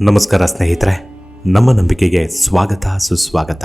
ನಮಸ್ಕಾರ ಸ್ನೇಹಿತರೆ, ನಮ್ಮ ನಂಬಿಕೆಗೆ ಸ್ವಾಗತ, ಸುಸ್ವಾಗತ.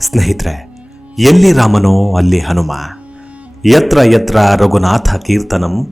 ಸ್ನೇಹಿತರೆ, ಎಲ್ಲಿ ರಾಮನೋ ಅಲ್ಲಿ ಹನುಮ. ಯತ್ರ ಯತ್ರ ರಘುನಾಥ ಕೀರ್ತನಂ,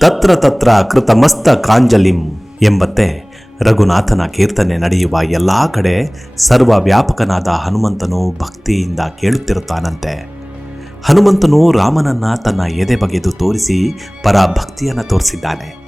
ತತ್ರ ತತ್ರ ಕೃತಮಸ್ತ ಕಾಂಜಲಿಂ ಎಂಬತ್ತೆ ರಘುನಾಥನ ಕೀರ್ತನೆ ನಡೆಯುವ ಎಲ್ಲ ಕಡೆ ಸರ್ವ ವ್ಯಾಪಕನಾದ ಹನುಮಂತನು ಭಕ್ತಿಯಿಂದ ಕೇಳುತ್ತಿರುತ್ತಾನಂತೆ. ಹನುಮಂತನು ರಾಮನನ್ನ ತನ್ನ ಎದೆ ಬಗೆದು ತೋರಿಸಿ ಪರಭಕ್ತಿಯನ್ನು ತೋರಿಸಿದ್ದಾನೆ.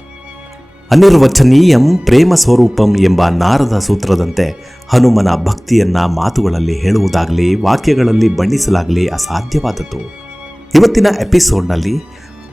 ಅನಿರ್ವಚನೀಯಂ ಪ್ರೇಮ ಸ್ವರೂಪಂ ಎಂಬ ನಾರದ ಸೂತ್ರದಂತೆ ಹನುಮನ ಭಕ್ತಿಯನ್ನ ಮಾತುಗಳಲ್ಲಿ ಹೇಳುವುದಾಗಲಿ, ವಾಕ್ಯಗಳಲ್ಲಿ ಬಣ್ಣಿಸಲಾಗಲಿ ಅಸಾಧ್ಯವಾದದ್ದು. ಇವತ್ತಿನ ಎಪಿಸೋಡ್ನಲ್ಲಿ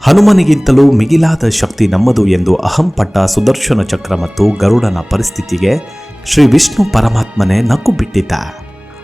ಹನುಮನಿಗಿಂತಲೂ ಮಿಗಿಲಾದ ಶಕ್ತಿ ನಮ್ಮದು ಎಂದು ಅಹಂಪಟ್ಟ ಸುದರ್ಶನ ಚಕ್ರ ಮತ್ತು ಗರುಡನ ಪರಿಸ್ಥಿತಿಗೆ ಶ್ರೀ ವಿಷ್ಣು ಪರಮಾತ್ಮನೇ ನಕ್ಕು ಬಿಟ್ಟಿದ್ದ.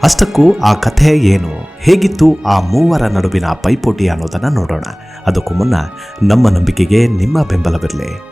ಅಷ್ಟಕ್ಕೂ ಆ ಕಥೆ ಏನು, ಹೇಗಿತ್ತು, ಆ ಮೂವರ ನಡುವಿನ ಪೈಪೋಟಿ ಅನ್ನೋದನ್ನು ನೋಡೋಣ. ಅದಕ್ಕೂ ಮುನ್ನ ನಮ್ಮ ನಂಬಿಕೆಗೆ ನಿಮ್ಮ ಬೆಂಬಲವಿರಲಿ.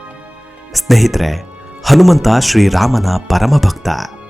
ಸ್ನೇಹಿತರೆ, ಹನುಮಂತ ಶ್ರೀರಾಮನ ಪರಮಭಕ್ತ,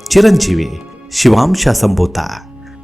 ಚಿರಂಜೀವಿ, ಶಿವಾಂಶ ಸಂಭೂತ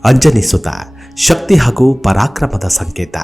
ಅಂಜನಿಸುತ ಶಕ್ತಿ ಹಾಗೂ ಪರಾಕ್ರಮದ ಸಂಕೇತ.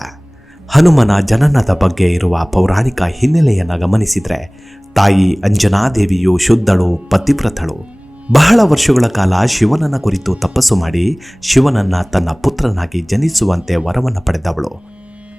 ಹನುಮನ ಜನನದ ಬಗ್ಗೆ ಇರುವ ಪೌರಾಣಿಕ ಹಿನ್ನೆಲೆಯನ್ನು ಗಮನಿಸಿದರೆ, ತಾಯಿ ಅಂಜನಾದೇವಿಯು ಶುದ್ಧಳು, ಪತಿವ್ರತಳು. ಬಹಳ ವರ್ಷಗಳ ಕಾಲ ಶಿವನನ್ನ ಕುರಿತು ತಪಸ್ಸು ಮಾಡಿ ಶಿವನನ್ನ ತನ್ನ ಪುತ್ರನಾಗಿ ಜನಿಸುವಂತೆ ವರವನ್ನು ಪಡೆದವಳು.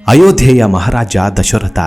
ಅಯೋಧ್ಯೆಯ ಮಹಾರಾಜ ದಶರಥ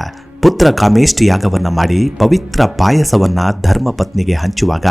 ಪುತ್ರ ಕಾಮೇಷ್ಠಿ ಯಾಗವನ್ನ ಮಾಡಿ ಪವಿತ್ರ ಪಾಯಸವನ್ನು ಧರ್ಮಪತ್ನಿಗೆ ಹಂಚುವಾಗ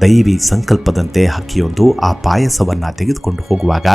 ದೈವಿ ಸಂಕಲ್ಪದಂತೆ ಹಕ್ಕಿಯೊಂದು ಆ ಪಾಯಸವನ್ನು ತೆಗೆದುಕೊಂಡು ಹೋಗುವಾಗ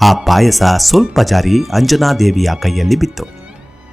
ಆ ಪಾಯಸ ಸ್ವಲ್ಪ ಜಾರಿ ಅಂಜನಾದೇವಿಯ ಕೈಯಲ್ಲಿ ಬಿತ್ತು.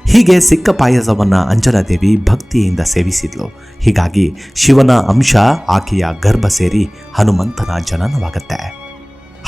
ಹೀಗೆ ಸಿಕ್ಕ ಪಾಯಸವನ್ನ ಅಂಜನಾದೇವಿ ಭಕ್ತಿಯಿಂದ ಸೇವಿಸಿದ್ಲು. ಹೀಗಾಗಿ ಶಿವನ ಅಂಶ ಆಕೆಯ ಗರ್ಭ ಸೇರಿ ಹನುಮಂತನ ಜನನವಾಗತ್ತೆ.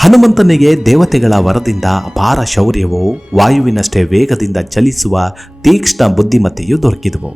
ಹನುಮಂತನಿಗೆ ದೇವತೆಗಳ ವರದಿಂದ ಅಪಾರ ಶೌರ್ಯವು ವಾಯುವಿನಷ್ಟೇ ವೇಗದಿಂದ ಚಲಿಸುವ ತೀಕ್ಷ್ಣ ಬುದ್ಧಿಮತ್ತೆಯು ದೊರಕಿದವು.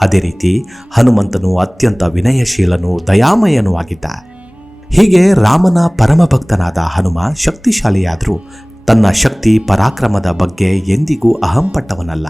ಅದೇ ರೀತಿ ಹನುಮಂತನು ಅತ್ಯಂತ ವಿನಯಶೀಲನು ದಯಾಮಯನೂ ಆಗಿದ್ದ. ಹೀಗೆ ರಾಮನ ಪರಮಭಕ್ತನಾದ ಹನುಮ ಶಕ್ತಿಶಾಲಿಯಾದರೂ ತನ್ನ ಶಕ್ತಿ ಪರಾಕ್ರಮದ ಬಗ್ಗೆ ಎಂದಿಗೂ ಅಹಂಪಟ್ಟವನಲ್ಲ.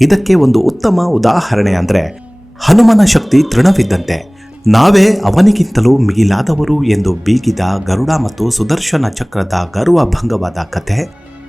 ಇದಕ್ಕೆ ಒಂದು ಉತ್ತಮ ಉದಾಹರಣೆ ಅಂದರೆ ಹನುಮನ ಶಕ್ತಿ ತೃಣವಿದ್ದಂತೆ ನಾವೇ ಅವನಿಗಿಂತಲೂ ಮಿಗಿಲಾದವರು ಎಂದು ಬೀಗಿದ ಗರುಡ ಮತ್ತು ಸುದರ್ಶನ ಚಕ್ರದ ಗರ್ವ ಭಂಗವಾದ ಕಥೆ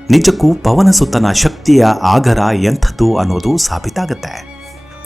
ನಿಜಕ್ಕೂ ಪವನ ಸುತ್ತನ ಶಕ್ತಿಯ ಆಗರ ಎಂಥದ್ದು ಅನ್ನೋದು ಸಾಬೀತಾಗತ್ತೆ.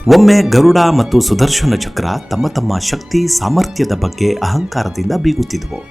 ಒಮ್ಮೆ ಗರುಡ ಮತ್ತು ಸುದರ್ಶನ ಚಕ್ರ ತಮ್ಮ ತಮ್ಮ ಶಕ್ತಿ ಸಾಮರ್ಥ್ಯದ ಬಗ್ಗೆ ಅಹಂಕಾರದಿಂದ ಬೀಗುತ್ತಿದ್ವು.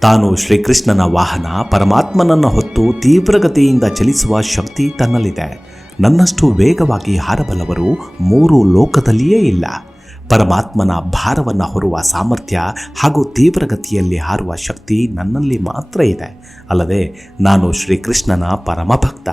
ತಾನು ಶ್ರೀಕೃಷ್ಣನ ವಾಹನ ಪರಮಾತ್ಮನನ್ನ ಹೊತ್ತು ತೀವ್ರಗತಿಯಿಂದ ಚಲಿಸುವ ಶಕ್ತಿ ತನ್ನಲ್ಲಿದೆ. ನನ್ನಷ್ಟು ವೇಗವಾಗಿ ಹಾರಬಲ್ಲವರು ಮೂರು ಲೋಕದಲ್ಲಿಯೇ ಇಲ್ಲ. ಪರಮಾತ್ಮನ ಭಾರವನ್ನು ಹೊರುವ ಸಾಮರ್ಥ್ಯ ಹಾಗೂ ತೀವ್ರಗತಿಯಲ್ಲಿ ಹಾರುವ ಶಕ್ತಿ ನನ್ನಲ್ಲಿ ಮಾತ್ರ ಇದೆ. ಅಲ್ಲದೆ ನಾನು ಶ್ರೀಕೃಷ್ಣನ ಪರಮಭಕ್ತ.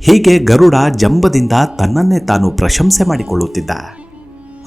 ಹೀಗೆ ಗರುಡ ಜಂಬದಿಂದ ತನ್ನನ್ನೇ ತಾನು ಪ್ರಶಂಸೆ ಮಾಡಿಕೊಳ್ಳುತ್ತಿದ್ದ.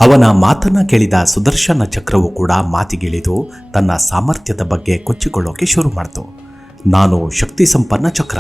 ಅವನ ಮಾತನ್ನ ಕೇಳಿದ ಸುದರ್ಶನ ಚಕ್ರವು ಕೂಡ ಮಾತಿಗಿಳಿದು ತನ್ನ ಸಾಮರ್ಥ್ಯದ ಬಗ್ಗೆ ಕೊಚ್ಚಿಕೊಳ್ಳೋಕೆ ಶುರು ಮಾಡಿತು. ನಾನು ಶಕ್ತಿ ಸಂಪನ್ನ ಚಕ್ರ.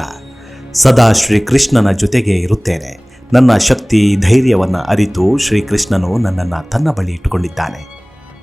ಸದಾ ಶ್ರೀಕೃಷ್ಣನ ಜೊತೆಗೆ ಇರುತ್ತೇನೆ. ನನ್ನ ಶಕ್ತಿ ಧೈರ್ಯವನ್ನು ಅರಿತು ಶ್ರೀಕೃಷ್ಣನು ನನ್ನನ್ನು ತನ್ನ ಬಳಿ ಇಟ್ಟುಕೊಂಡಿದ್ದಾನೆ.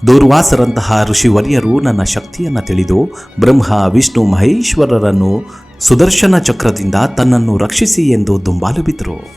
ದೂರ್ವಾಸರಂತಹ ಋಷಿವರ್ಯರು ನನ್ನ ಶಕ್ತಿಯನ್ನು ತಿಳಿದು ಬ್ರಹ್ಮ, ವಿಷ್ಣು, ಮಹೇಶ್ವರರನ್ನು ಸುದರ್ಶನ ಚಕ್ರದಿಂದ ತನ್ನನ್ನು ರಕ್ಷಿಸಿ ಎಂದು ದುಂಬಾಲು ಬಿದ್ದರು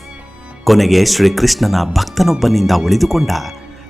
ಕೊನೆಗೆ ಶ್ರೀಕೃಷ್ಣನ ಭಕ್ತನೊಬ್ಬನಿಂದ ಉಳಿದುಕೊಂಡ.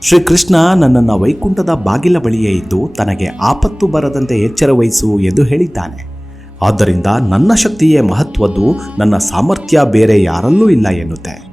ಶ್ರೀಕೃಷ್ಣ ನನ್ನನ್ನು ವೈಕುಂಠದ ಬಾಗಿಲ ಬಳಿಯೇ ಇದ್ದು ತನಗೆ ಆಪತ್ತು ಬರದಂತೆ ಎಚ್ಚರ ವಹಿಸು ಎಂದು ಹೇಳಿದ್ದಾನೆ. ಆದ್ದರಿಂದ ನನ್ನ ಶಕ್ತಿಯೇ ಮಹತ್ವದ್ದು, ನನ್ನ ಸಾಮರ್ಥ್ಯ ಬೇರೆ ಯಾರಲ್ಲೂ ಇಲ್ಲ ಎನ್ನುತ್ತೆ.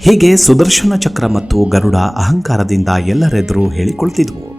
ಹೀಗೆ ಸುದರ್ಶನ ಚಕ್ರ ಮತ್ತು ಗರುಡ ಅಹಂಕಾರದಿಂದ ಎಲ್ಲರೆದುರು ಹೇಳಿಕೊಳ್ತಿದ್ವು.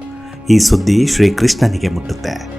ಈ ಸುದ್ದಿ ಶ್ರೀಕೃಷ್ಣನಿಗೆ ಮುಟ್ಟುತ್ತೆ.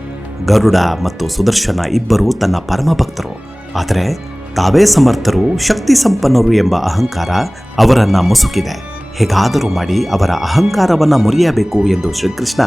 ಗರುಡ ಮತ್ತು ಸುದರ್ಶನ ಇಬ್ಬರು ತನ್ನ ಪರಮ ಭಕ್ತರು ಆದರೆ ತಾವೇ ಸಮರ್ಥರು, ಶಕ್ತಿ ಸಂಪನ್ನರು ಎಂಬ ಅಹಂಕಾರ ಅವರನ್ನ ಮುಸುಕಿದೆ. ಹೇಗಾದರೂ ಮಾಡಿ ಅವರ ಅಹಂಕಾರವನ್ನ ಮುರಿಯಬೇಕು ಎಂದು ಶ್ರೀಕೃಷ್ಣ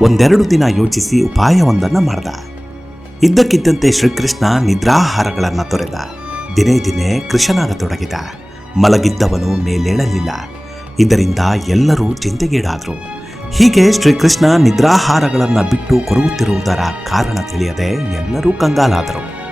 ಒಂದೆರಡು ದಿನ ಯೋಚಿಸಿ ಉಪಾಯವೊಂದನ್ನು ಮಾಡ್ದ. ಇದ್ದಕ್ಕಿದ್ದಂತೆ ಶ್ರೀಕೃಷ್ಣ ನಿದ್ರಾಹಾರಗಳನ್ನು ತೊರೆದ. ದಿನೇ ದಿನೇ ಕೃಶನಾಗತೊಡಗಿದ ಮಲಗಿದ್ದವನು ಮೇಲೇಳಲಿಲ್ಲ. ಇದರಿಂದ ಎಲ್ಲರೂ ಚಿಂತೆಗೀಡಾದರು. ಹೀಗೆ ಶ್ರೀಕೃಷ್ಣ ನಿದ್ರಾಹಾರಗಳನ್ನು ಬಿಟ್ಟು ಕೊರಗುತ್ತಿರುವುದರ ಕಾರಣ ತಿಳಿಯದೆ ಎಲ್ಲರೂ ಕಂಗಾಲಾದರು.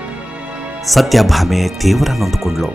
ಸತ್ಯಭಾಮೆ ತೀವ್ರ ನೊಂದುಕೊಂಡ್ಳು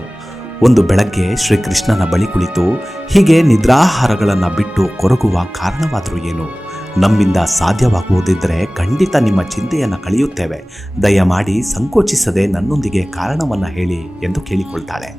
ಒಂದು ಬೆಳಗ್ಗೆ ಶ್ರೀಕೃಷ್ಣನ ಬಳಿ ಕುಳಿತು ಹೀಗೆ ನಿದ್ರಾಹಾರಗಳನ್ನು ಬಿಟ್ಟು ಕೊರಗುವ ಕಾರಣವಾದರೂ ಏನು? ನಮ್ಮಿಂದ ಸಾಧ್ಯವಾಗುವುದಿದ್ದರೆ ಖಂಡಿತ ನಿಮ್ಮ ಚಿಂತೆಯನ್ನು ಕಳೆಯುತ್ತೇವೆ. ದಯಮಾಡಿ ಸಂಕೋಚಿಸದೆ ನನ್ನೊಂದಿಗೆ ಕಾರಣವನ್ನು ಹೇಳಿ ಎಂದು ಕೇಳಿಕೊಳ್ತಾಳೆ.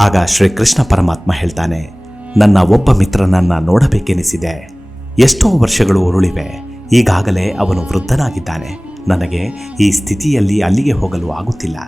ಆಗ ಶ್ರೀಕೃಷ್ಣ ಪರಮಾತ್ಮ ಹೇಳ್ತಾನೆ, ನನ್ನ ಒಬ್ಬ ಮಿತ್ರನನ್ನ ನೋಡಬೇಕೆನಿಸಿದೆ. ಎಷ್ಟೋ ವರ್ಷಗಳು ಉರುಳಿವೆ. ಈಗಾಗಲೇ ಅವನು ವೃದ್ಧನಾಗಿದ್ದಾನೆ. ನನಗೆ ಈ ಸ್ಥಿತಿಯಲ್ಲಿ ಅಲ್ಲಿಗೆ ಹೋಗಲು ಆಗುತ್ತಿಲ್ಲ.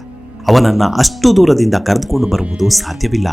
ಅವನನ್ನು ಅಷ್ಟು ದೂರದಿಂದ ಕರೆದುಕೊಂಡು ಬರುವುದು ಸಾಧ್ಯವಿಲ್ಲ.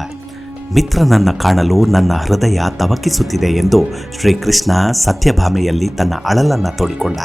ಮಿತ್ರನನ್ನ ಕಾಣಲು ನನ್ನ ಹೃದಯ ತವಕಿಸುತ್ತಿದೆ ಎಂದು ಶ್ರೀಕೃಷ್ಣ ಸತ್ಯಭಾಮೆಯಲ್ಲಿ ತನ್ನ ಅಳಲನ್ನ ತೋಡಿಕೊಂಡ.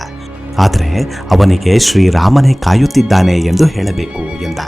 ಆದರೆ ಅವನಿಗೆ ಶ್ರೀರಾಮನೇ ಕಾಯುತ್ತಿದ್ದಾನೆ ಎಂದು ಹೇಳಬೇಕು ಎಂದ.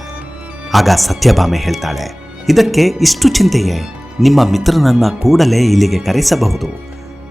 ಆಗ ಸತ್ಯಭಾಮೆ ಹೇಳ್ತಾಳೆ, ಇದಕ್ಕೆ ಇಷ್ಟು ಚಿಂತೆಯೇ? ನಿಮ್ಮ ಮಿತ್ರನನ್ನ ಕೂಡಲೇ ಇಲ್ಲಿಗೆ ಕರೆಸಬಹುದು.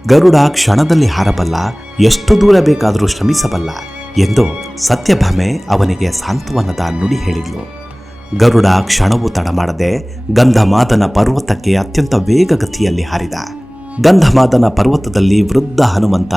ಗರುಡ ಕ್ಷಣದಲ್ಲಿ ಹಾರಬಲ್ಲ, ಎಷ್ಟು ದೂರ ಬೇಕಾದರೂ ಶ್ರಮಿಸಬಲ್ಲ ಎಂದು ಸತ್ಯಭಾಮೆ ಅವನಿಗೆ ಸಾಂತ್ವನದ ನುಡಿ ಹೇಳಿದ್ಲು. ಗರುಡ ಕ್ಷಣವೂ ತಡ ಮಾಡದೆ ಗಂಧಮಾದನ ಪರ್ವತಕ್ಕೆ ಅತ್ಯಂತ ವೇಗಗತಿಯಲ್ಲಿ ಹಾರಿದ. ಗಂಧಮಾದನ ಪರ್ವತದಲ್ಲಿ ವೃದ್ಧ ಹನುಮಂತ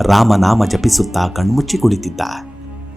ರಾಮನಾಮ ಜಪಿಸುತ್ತಾ ಕಣ್ಮುಚ್ಚಿ ಕುಳಿತಿದ್ದ.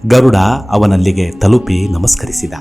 ಗರುಡ ಅವನಲ್ಲಿಗೆ ತಲುಪಿ ನಮಸ್ಕರಿಸಿದ.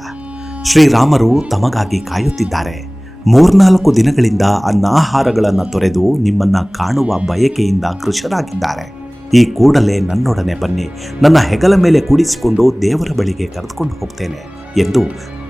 ಶ್ರೀರಾಮರು ತಮಗಾಗಿ ಕಾಯುತ್ತಿದ್ದಾರೆ. ಮೂರ್ನಾಲ್ಕು ದಿನಗಳಿಂದ ಅನ್ನಾಹಾರಗಳನ್ನು ತೊರೆದು ನಿಮ್ಮನ್ನ ಕಾಣುವ ಬಯಕೆಯಿಂದ ಕೃಷರಾಗಿದ್ದಾರೆ. ಈ ಕೂಡಲೇ ನನ್ನೊಡನೆ ಬನ್ನಿ. ನನ್ನ ಹೆಗಲ ಮೇಲೆ ಕೂಡಿಸಿಕೊಂಡು ದೇವರ ಬಳಿಗೆ ಕರೆದುಕೊಂಡು ಹೋಗ್ತೇನೆ ಎಂದು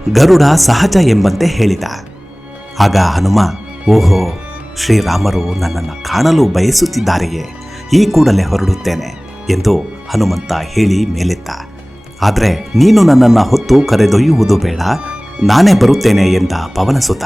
ಗರುಡ ಸಹಜ ಎಂಬಂತೆ ಹೇಳಿದ. ಆಗ ಹನುಮ, ಓಹೋ, ಶ್ರೀರಾಮರು ನನ್ನನ್ನು ಕಾಣಲು ಬಯಸುತ್ತಿದ್ದಾರೆಯೇ, ಈ ಕೂಡಲೇ ಹೊರಡುತ್ತೇನೆ ಎಂದು ಹನುಮಂತ ಹೇಳಿ ಮೇಲೆತ್ತ. ಆದರೆ ನೀನು ನನ್ನನ್ನು ಹೊತ್ತು ಕರೆದೊಯ್ಯುವುದು ಬೇಡ, ನಾನೇ ಬರುತ್ತೇನೆ ಎಂದ ಪವನಸುತ.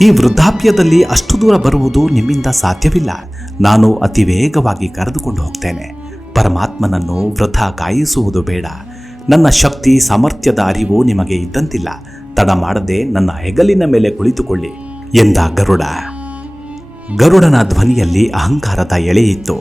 ಈ ವೃದ್ಧಾಪ್ಯದಲ್ಲಿ ಅಷ್ಟು ದೂರ ಬರುವುದು ನಿಮ್ಮಿಂದ ಸಾಧ್ಯವಿಲ್ಲ, ನಾನು ಅತಿ ವೇಗವಾಗಿ ಕರೆದುಕೊಂಡು ಹೋಗ್ತೇನೆ. ಪರಮಾತ್ಮನನ್ನು ವೃಥ ಕಾಯಿಸುವುದು ಬೇಡ. ನನ್ನ ಶಕ್ತಿ ಸಾಮರ್ಥ್ಯದ ಅರಿವು ನಿಮಗೆ ಇದ್ದಂತಿಲ್ಲ. ತಡ ಮಾಡದೆ ನನ್ನ ಹೆಗಲಿನ ಮೇಲೆ ಕುಳಿತುಕೊಳ್ಳಿ, ಎಂದ ಗರುಡ. ಗರುಡನ ಧ್ವನಿಯಲ್ಲಿ ಅಹಂಕಾರದ ಎಳೆಯಿತ್ತು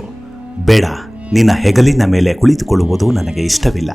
ಬೇಡ, ನಿನ್ನ ಹೆಗಲಿನ ಮೇಲೆ ಕುಳಿತುಕೊಳ್ಳುವುದು ನನಗೆ ಇಷ್ಟವಿಲ್ಲ.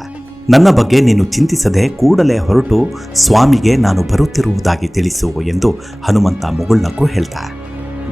ನನ್ನ ಬಗ್ಗೆ ನೀನು ಚಿಂತಿಸದೆ ಕೂಡಲೇ ಹೊರಟು ಸ್ವಾಮಿಗೆ ನಾನು ಬರುತ್ತಿರುವುದಾಗಿ ತಿಳಿಸು ಎಂದು ಹನುಮಂತ ಮುಗುಳ್ನಕ್ಕೂ ಹೇಳ್ದ.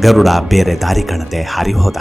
ಗರುಡ ಬೇರೆ ದಾರಿ ಕಾಣದೆ ಹಾರಿಹೋದ.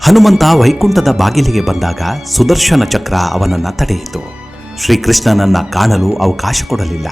ಹನುಮಂತ ವೈಕುಂಠದ ಬಾಗಿಲಿಗೆ ಬಂದಾಗ ಸುದರ್ಶನ ಚಕ್ರ ಅವನನ್ನ ತಡೆಯಿತು. ಶ್ರೀಕೃಷ್ಣನನ್ನ ಕಾಣಲು ಅವಕಾಶ ಕೊಡಲಿಲ್ಲ.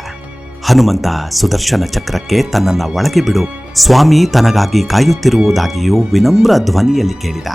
ಹನುಮಂತ ಸುದರ್ಶನ ಚಕ್ರಕ್ಕೆ ತನ್ನನ್ನ ಒಳಗೆ ಬಿಡು. ಸ್ವಾಮಿ ತನಗಾಗಿ ಕಾಯುತ್ತಿರುವುದಾಗಿಯೂ ವಿನಮ್ರ ಧ್ವನಿಯಲ್ಲಿ ಕೇಳಿದ.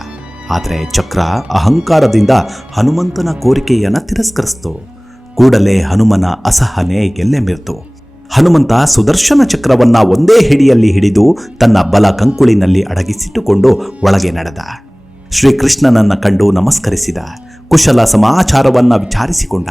ಆದರೆ ಚಕ್ರ ಅಹಂಕಾರದಿಂದ ಹನುಮಂತನ ಕೋರಿಕೆಯನ್ನು ತಿರಸ್ಕರಿಸಿತು. ಕೂಡಲೇ ಹನುಮನ ಅಸಹನೆ ಎಲ್ಲೆ ಮಿರ್ತು ಹನುಮಂತ ಸುದರ್ಶನ ಚಕ್ರವನ್ನ ಒಂದೇ ಹಿಡಿಯಲ್ಲಿ ಹಿಡಿದು ತನ್ನ ಬಲ ಕಂಕುಳಿನಲ್ಲಿ ಅಡಗಿಸಿಟ್ಟುಕೊಂಡು ಒಳಗೆ ನಡೆದ. ಶ್ರೀಕೃಷ್ಣನನ್ನ ಕಂಡು ನಮಸ್ಕರಿಸಿದ. ಕುಶಲ ಸಮಾಚಾರವನ್ನ ವಿಚಾರಿಸಿಕೊಂಡ.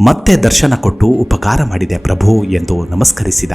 ಮತ್ತೆ ದರ್ಶನ ಕೊಟ್ಟು ಉಪಕಾರ ಮಾಡಿದೆ ಪ್ರಭು ಎಂದು ನಮಸ್ಕರಿಸಿದ.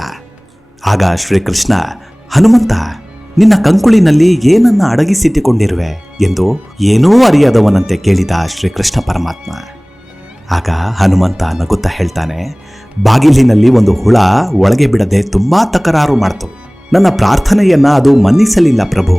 ಆಗ ಶ್ರೀಕೃಷ್ಣ, ಹನುಮಂತ, ನಿನ್ನ ಕಂಕುಳಿನಲ್ಲಿ ಏನನ್ನ ಅಡಗಿಸಿಟ್ಟುಕೊಂಡಿರುವೆ ಎಂದು ಏನೂ ಅರಿಯದವನಂತೆ ಕೇಳಿದ ಶ್ರೀಕೃಷ್ಣ ಪರಮಾತ್ಮ. ಆಗ ಹನುಮಂತ ನಗುತ್ತಾ ಹೇಳ್ತಾನೆ, ಬಾಗಿಲಿನಲ್ಲಿ ಒಂದು ಹುಳ ಒಳಗೆ ಬಿಡದೆ ತುಂಬಾ ತಕರಾರು ಮಾಡ್ತು. ನನ್ನ ಪ್ರಾರ್ಥನೆಯನ್ನ ಅದು ಮನ್ನಿಸಲಿಲ್ಲ ಪ್ರಭು.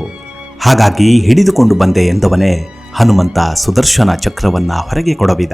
ಹಾಗಾಗಿ ಹಿಡಿದುಕೊಂಡು ಬಂದೆ ಎಂದವನೇ ಹನುಮಂತ ಸುದರ್ಶನ ಚಕ್ರವನ್ನ ಹೊರಗೆ ಕೊಡವಿದ.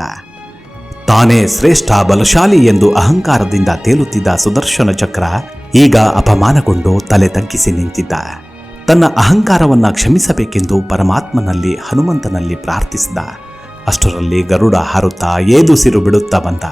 ತಾನೇ ಶ್ರೇಷ್ಠ ಬಲಶಾಲಿ ಎಂದು ಅಹಂಕಾರದಿಂದ ತೇಲುತ್ತಿದ್ದ ಸುದರ್ಶನ ಚಕ್ರ ಈಗ ಅಪಮಾನಗೊಂಡು ತಲೆ ತಗ್ಗಿಸಿ ನಿಂತಿದ್ದ. ತನ್ನ ಅಹಂಕಾರವನ್ನ ಕ್ಷಮಿಸಬೇಕೆಂದು ಪರಮಾತ್ಮನಲ್ಲಿ ಹನುಮಂತನಲ್ಲಿ ಪ್ರಾರ್ಥಿಸಿದ. ಅಷ್ಟರಲ್ಲಿ ಗರುಡ ಹಾರುತ್ತಾ ಏದುಸಿರು ಬಿಡುತ್ತಾ ಬಂದ.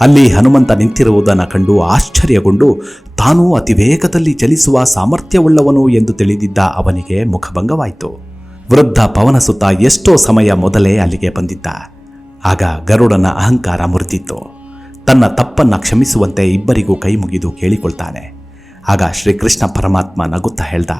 ಅಲ್ಲಿ ಹನುಮಂತ ನಿಂತಿರುವುದನ್ನು ಕಂಡು ಆಶ್ಚರ್ಯಗೊಂಡು ತಾನೂ ಅತಿ ವೇಗದಲ್ಲಿ ಚಲಿಸುವ ಸಾಮರ್ಥ್ಯವುಳ್ಳವನು ಎಂದು ತಿಳಿದಿದ್ದ ಅವನಿಗೆ ಮುಖಭಂಗವಾಯಿತು. ವೃದ್ಧ ಪವನಸುತ್ತ ಎಷ್ಟೋ ಸಮಯ ಮೊದಲೇ ಅಲ್ಲಿಗೆ ಬಂದಿದ್ದ. ಆಗ ಗರುಡನ ಅಹಂಕಾರ ಮುರಿದಿತ್ತು. ತನ್ನ ತಪ್ಪನ್ನು ಕ್ಷಮಿಸುವಂತೆ ಇಬ್ಬರಿಗೂ ಕೈ ಮುಗಿದು ಕೇಳಿಕೊಳ್ತಾನೆ. ಆಗ ಶ್ರೀಕೃಷ್ಣ ಪರಮಾತ್ಮ ನಗುತ್ತಾ ಹೇಳ್ದ,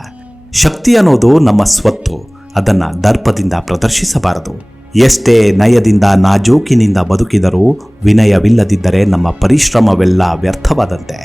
ಶಕ್ತಿ ಅನ್ನೋದು ನಮ್ಮ ಸ್ವತ್ತು. ಅದನ್ನು ದರ್ಪದಿಂದ ಪ್ರದರ್ಶಿಸಬಾರದು. ಎಷ್ಟೇ ನಯದಿಂದ ನಾಜೂಕಿನಿಂದ ಬದುಕಿದರೂ ವಿನಯವಿಲ್ಲದಿದ್ದರೆ ನಮ್ಮ ಪರಿಶ್ರಮವೆಲ್ಲ ವ್ಯರ್ಥವಾದಂತೆ.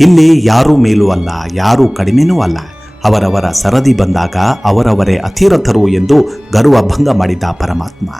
ಇಲ್ಲಿ ಯಾರೂ ಮೇಲೂ ಅಲ್ಲ, ಯಾರೂ ಕಡಿಮೆನೂ ಅಲ್ಲ. ಅವರವರ ಸರದಿ ಬಂದಾಗ ಅವರವರೇ ಅತಿರಥರು ಎಂದು ಗರ್ವ ಭಂಗ ಮಾಡಿದ ಪರಮಾತ್ಮ.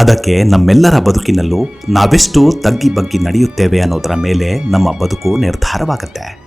ಅದಕ್ಕೆ ನಮ್ಮೆಲ್ಲರ ಬದುಕಿನಲ್ಲೂ ನಾವೆಷ್ಟು ತಗ್ಗಿ ಬಗ್ಗಿ ನಡೆಯುತ್ತೇವೆ ಅನ್ನೋದರ ಮೇಲೆ ನಮ್ಮ ಬದುಕು ನಿರ್ಧಾರವಾಗುತ್ತೆ.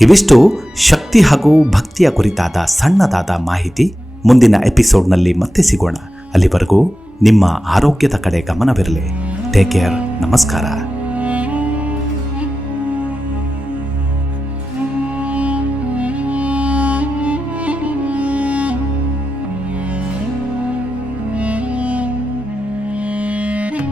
ಇವಿಷ್ಟು ಶಕ್ತಿ ಹಾಗೂ ಭಕ್ತಿಯ ಕುರಿತಾದ ಸಣ್ಣದಾದ ಮಾಹಿತಿ ಮುಂದಿನ ಎಪಿಸೋಡ್ನಲ್ಲಿ ಮತ್ತೆ ಸಿಗೋಣ. ಅಲ್ಲಿವರೆಗೂ ನಿಮ್ಮ ಆರೋಗ್ಯದ ಕಡೆ ಗಮನವಿರಲಿ. Take care. ನಮಸ್ಕಾರ.